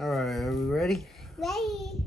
All right, are we ready? Ready.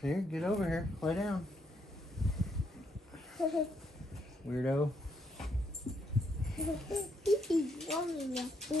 Here, get over here. Lay down. Weirdo.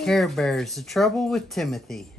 Care Bears, the trouble with Timothy.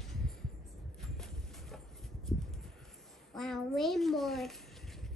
wow, way more.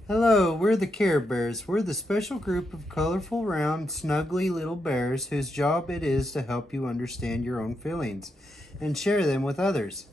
Hello, we're the Care Bears. We're the special group of colorful, round, snuggly little bears whose job it is to help you understand your own feelings and share them with others.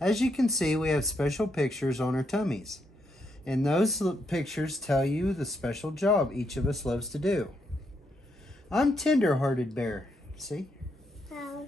As you can see, we have special pictures on our tummies. And those pictures tell you the special job each of us loves to do. I'm Tender-Hearted Bear. See? How.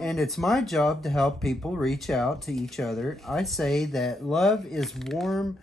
And it's my job to help people reach out to each other. I say that love is warm,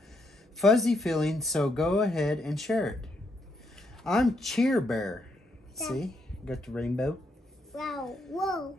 fuzzy feeling, so go ahead and share it. I'm Cheer Bear. See? Got the rainbow. Wow, whoa.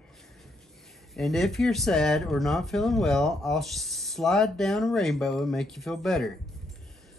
And if you're sad or not feeling well, I'll slide down a rainbow and make you feel better.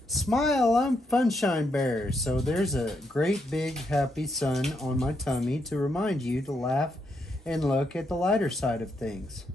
Smile, I'm Funshine Bear. So there's a great big happy sun on my tummy to remind you to laugh and look at the lighter side of things.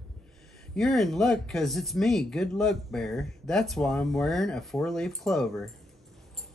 You're in luck 'cause it's me, Good Luck Bear. That's why I'm wearing a four leaf clover.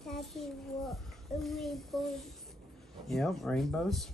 Look. Rainbows. Yep, rainbows.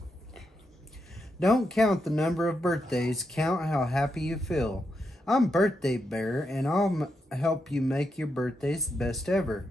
Don't count the number of birthdays, count how happy you feel. I'm Birthday Bear, and I'll m- help you make your birthdays the best ever.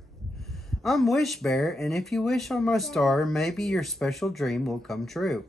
I'm Wish Bear, and if you wish on my star, maybe your special dream will come true.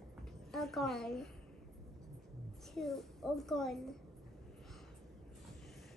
A gun. Two. A gun.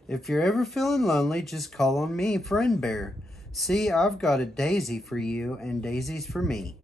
If you're ever feeling lonely, just call on me, Friend Bear. See, I've got a daisy for you, and daisies for me.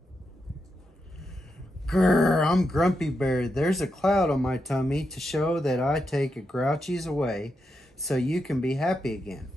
Grr, I'm Grumpy Bear. There's a cloud on my tummy to show that I take a grouchies away so you can be happy again.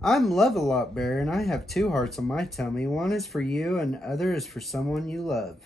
I'm Love a Lot Bear, and I have two hearts on my tummy. One is for you, and the other is for someone you love.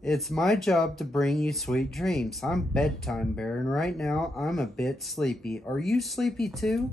It's my job to bring you sweet dreams. I'm Bedtime Bear, and right now I'm a bit sleepy. Are you sleepy too?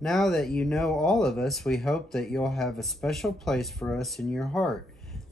Now that you know all of us, we hope that you'll have a special place for us in your heart,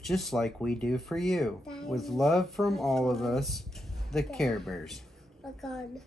just like we do for you. With love from all of us, the Care Bears. A gun.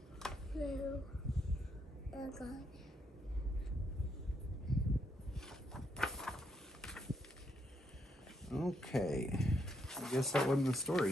No. A gun. Okay, I guess that wasn't the story.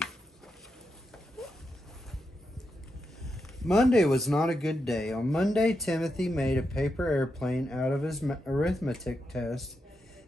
Monday was not a good day. On Monday, Timothy made a paper airplane out of his arithmetic test.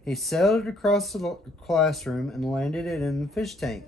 He sailed it across the classroom and landed it in the fish tank.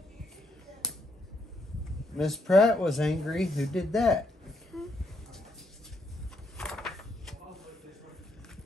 Miss Pratt was angry. Who did that?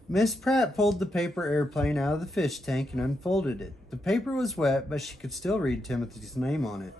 Miss Pratt pulled the paper airplane out of the fish tank and unfolded it. The paper was wet, but she could still read Timothy's name on it.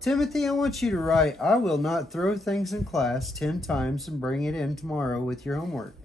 Timothy, I want you to write, I will not throw things in class ten times and bring it in tomorrow with your homework.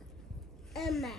I'm mad.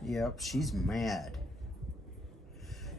Yep, she's mad.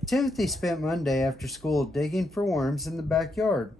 Timothy spent Monday after school digging for worms in the backyard.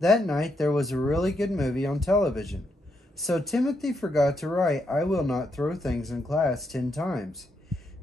That night there was a really good movie on television. So Timothy forgot to write, I will not throw things in class ten times.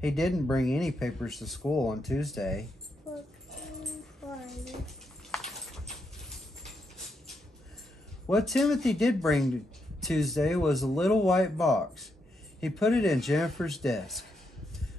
He didn't bring any papers to school on Tuesday. What Timothy did bring Tuesday was a little white box. He put it in Jennifer's desk.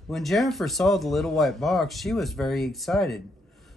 When Jennifer saw the little white box, she was very excited.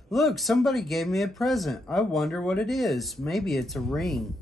Look, somebody gave me a present. I wonder what it is. Maybe it's a ring.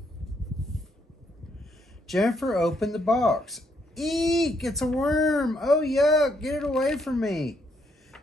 Jennifer opened the box. Eek! It's a worm! Oh, yuck! Get it away from me!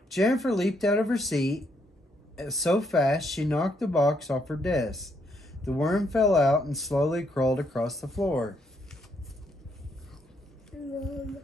Jennifer leaped out of her seat uh, so fast she knocked the box off her desk. The worm fell out and slowly crawled across the floor. Room.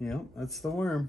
Yep, that's the worm.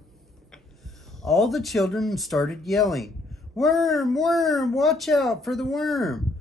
All the children started yelling, Worm, worm, watch out for the worm.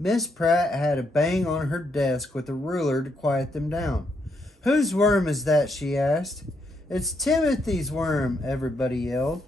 Miss Pratt had a bang on her desk with a ruler to quiet them down. Whose worm is that? she asked. It's Timothy's worm, everybody yelled.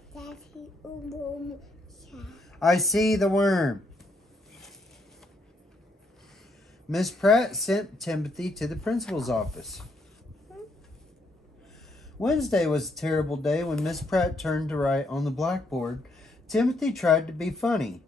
I see the worm. Miss Pratt sent Timothy to the principal's office. Wednesday was a terrible day when Miss Pratt turned to write on the blackboard. Timothy tried to be funny.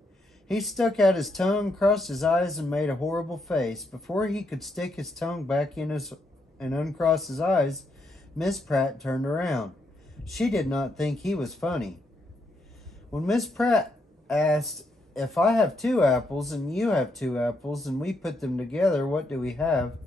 He stuck out his tongue, crossed his eyes, and made a horrible face. Before he could stick his tongue back in his and uncross his eyes, Miss Pratt turned around. She did not think he was funny. When Miss Pratt asked, If I have two apples and you have two apples and we put them together, what do we have?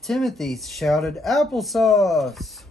Timothy shouted, Applesauce!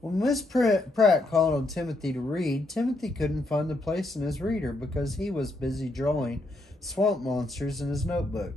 When Miss Pratt called on Timothy to read, Timothy couldn't find the place in his reader because he was busy drawing swamp monsters in his notebook.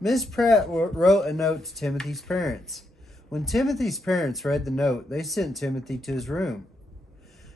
Miss Pratt wrote a note to Timothy's parents. When Timothy's parents read the note, they sent Timothy to his room.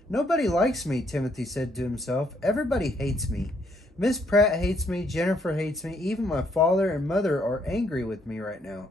Nobody likes me, Timothy said to himself. Everybody hates me. Miss Pratt hates me, Jennifer hates me, even my father and mother are angry with me right now.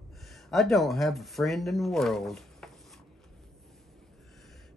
I don't have a friend in the world.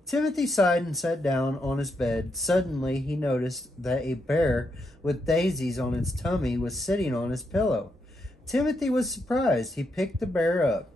Timothy sighed and sat down on his bed. Suddenly, he noticed that a bear with daisies on its tummy was sitting on his pillow. Timothy was surprised. He picked the bear up.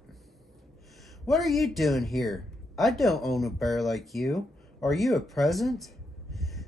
What are you doing here? I don't own a bear like you. Are you a present?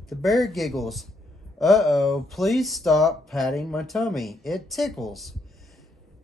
The bear giggles. Uh oh, please stop patting my tummy. It tickles.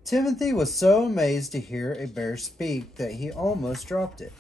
Timothy was so amazed to hear a bear speak that he almost dropped it.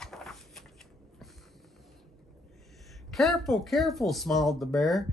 Careful, careful, smiled the bear.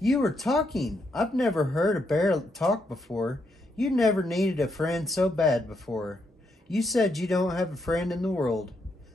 You were talking. I've never heard a bear talk before. You never needed a friend so bad before. You said you don't have a friend in the world.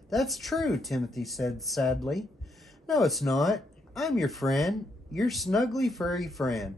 That's true, Timothy said sadly. No, it's not. I'm your friend, your snuggly furry friend.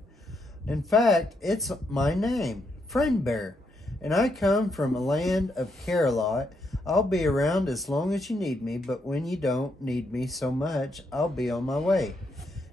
In fact, it's my name, Friend Bear, and I come from a land of Care-a-lot. I'll be around as long as you need me, but when you don't need me so much, I'll be on my way.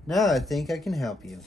Now I think I can help you.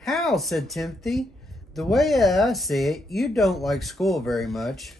How? said Timothy. The way I see it, you don't like school very much.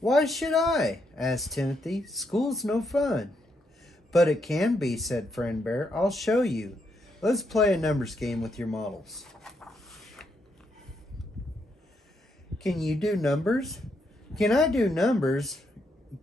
Why should I? asked Timothy. School's no fun. But it can be, said Friend Bear. I'll show you. Let's play a numbers game with your models. Can you do numbers? Can I do numbers?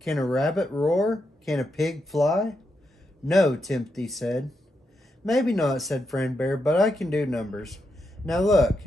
Can a rabbit roar? Can a pig fly? No, Timothy said. Maybe not, said Friend Bear, but I can do numbers. Now look,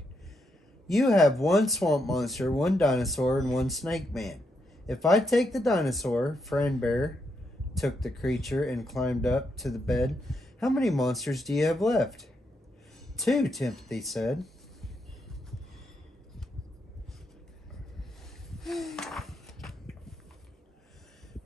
you have one swamp monster, one dinosaur, and one snake man. If I take the dinosaur, Friend Bear took the creature and climbed up to the bed. How many monsters do you have left? Two, Timothy said.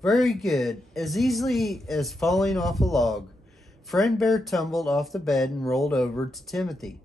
Very good. As easily as falling off a log. Friend Bear tumbled off the bed and rolled over to Timothy.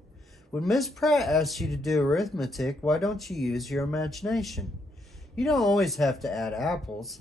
When Miss Pratt asks you to do arithmetic, why don't you use your imagination? You don't always have to add apples.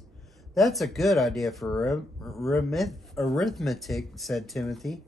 That's a good idea for arith- arithmetic, said Timothy.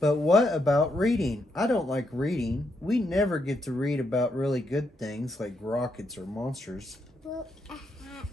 But what about reading? I don't like reading. We never get to read about really good things like rockets or monsters. Look a hat.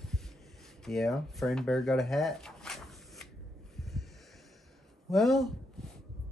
Yeah, friend bear got a hat. Well,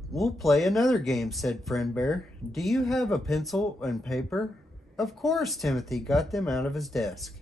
we'll play another game, said friend bear. Do you have a pencil and paper? Of course, Timothy got them out of his desk.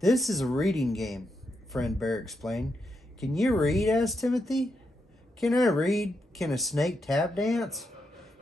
This is a reading game, friend bear explained. Can you read? asked Timothy. Can I read? Can a snake tap dance?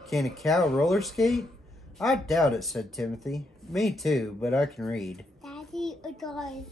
Can a cow roller skate? I doubt it, said Timothy. Me too, but I can read. Daddy a does.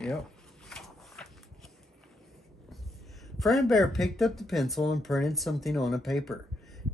Yep. Friend Bear picked up the pencil and printed something on a paper.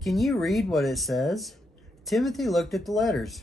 Can you read what it says? Timothy looked at the letters.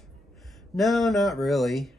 No, not really.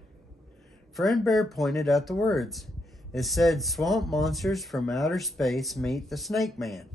Friend Bear pointed out the words. It said, Swamp monsters from outer space meet the Snake Man.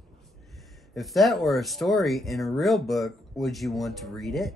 If that were a story in a real book, would you want to read it?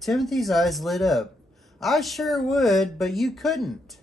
Timothy's eyes lit up. I sure would, but you couldn't,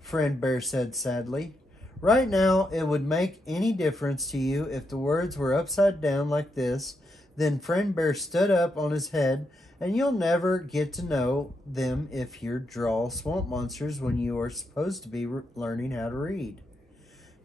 Friend Bear said sadly. Right now, it would make any difference to you if the words were upside down like this. Then Friend Bear stood up on his head, and you'll never get to know them if you draw swamp monsters when you are supposed to be re- learning how to read.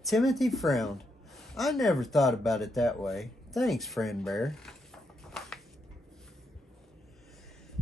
Timothy frowned. I never thought about it that way. Thanks, Friend Bear.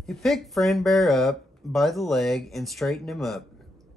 He picked Friend Bear up by the leg and straightened him up.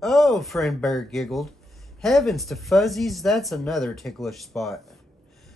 Oh, Friend Bear giggled. Heavens to fuzzies, that's another ticklish spot.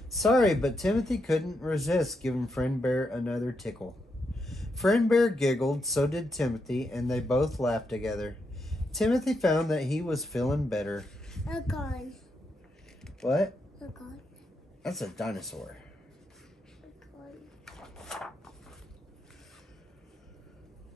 Sorry, but Timothy couldn't resist giving Friend Bear another tickle. Friend Bear giggled, so did Timothy, and they both laughed together. Timothy found that he was feeling better. A gun. What? A gun. That's a dinosaur.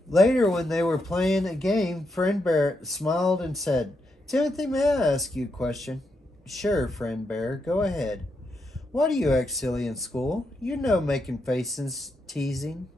Later, when they were playing a game, Friend Bear smiled and said, Timothy, may I ask you a question? Sure, Friend Bear, go ahead. Why do you act silly in school? You know making faces, teasing.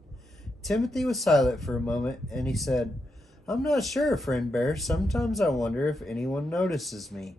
Timothy was silent for a moment, and he said, I'm not sure, Friend Bear. Sometimes I wonder if anyone notices me.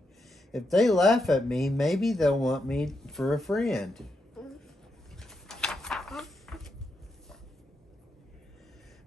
If they laugh at me, maybe they'll want me for a friend.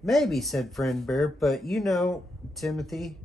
Maybe, said Friend Bear, but you know, Timothy,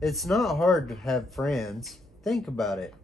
it's not hard to have friends. Think about it.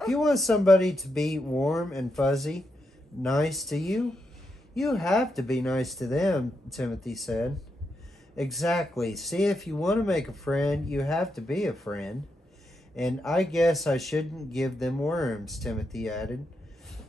If you want somebody to be warm and fuzzy, nice to you, you have to be nice to them, Timothy said. Exactly. See, if you want to make a friend, you have to be a friend. And I guess I shouldn't give them worms, Timothy added.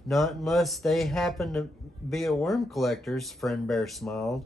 Not unless they happen to be a worm collector's, Friend Bear smiled.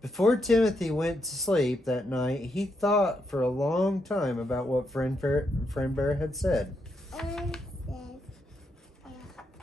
Before Timothy went to sleep that night, he thought for a long time about what Friend Bear, Friend Bear had said. Says,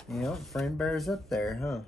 Yep, Friend Bear's up there, huh?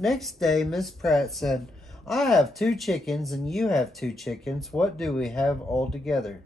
Next day, Miss Pratt said, I have two chickens and you have two chickens. What do we have all together?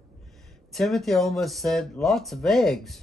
Timothy almost said, Lots of eggs.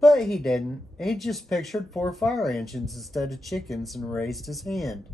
But he didn't. He just pictured four fire engines instead of chickens and raised his hand.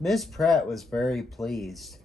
Miss Pratt was very pleased.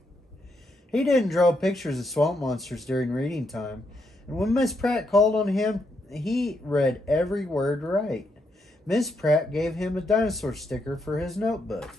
He didn't draw pictures of swamp monsters during reading time, and when Miss Pratt called on him, he read every word right. Miss Pratt gave him a dinosaur sticker for his notebook.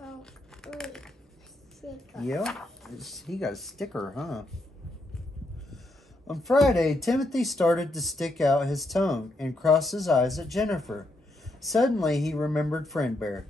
oh, wait. Sick. Yep, he got a sticker, huh? On Friday, Timothy started to stick out his tongue and cross his eyes at Jennifer. Suddenly, he remembered Friend Bear.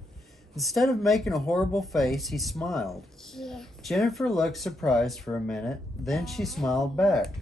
Instead of making a horrible face, he smiled. Yeah. Jennifer looked surprised for a minute, then she uh-huh. smiled back.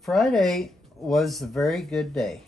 Friday was a very good day.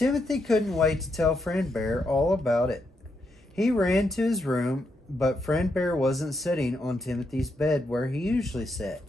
Timothy couldn't wait to tell Friend Bear all about it. He ran to his room, but Friend Bear wasn't sitting on Timothy's bed where he usually sat.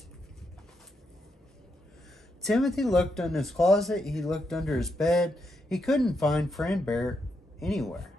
Timothy looked in his closet, he looked under his bed. He couldn't find Friend Bear anywhere.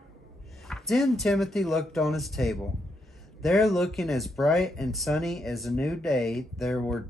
Then Timothy looked on his table. There, looking as bright and sunny as a new day, there were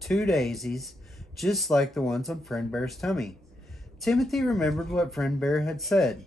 two daisies, just like the ones on Friend Bear's tummy. Timothy remembered what Friend Bear had said.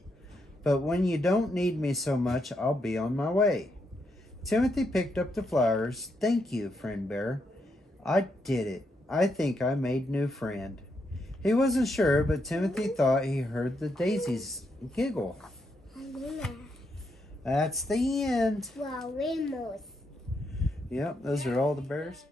But when you don't need me so much, I'll be on my way. Timothy picked up the flowers. Thank you, Friend Bear. I did it. I think I made new friend. He wasn't sure, but Timothy thought he heard the daisies giggle. I know that. That's the end. Rainbows. Yep, those are all the bears.